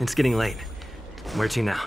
It's getting late. Where to now?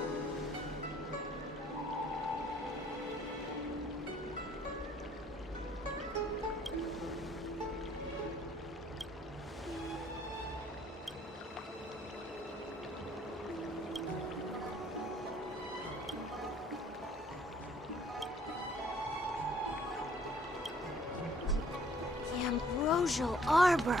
The Arbor.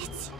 It's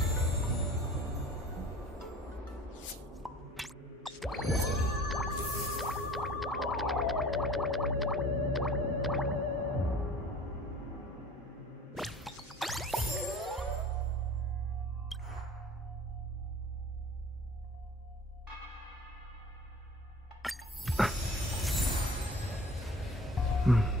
Mm.